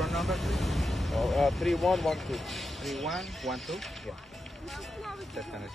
Front number. Oh, uh, uh 3112. 3112. Yeah. Just a minute.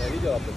Я видел об этом?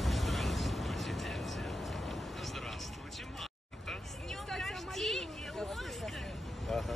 Ага.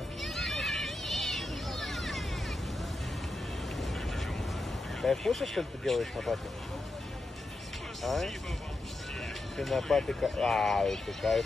Кайфуша, что ли, ты делаешь на папе? А? Ты на папе... А, это кайф.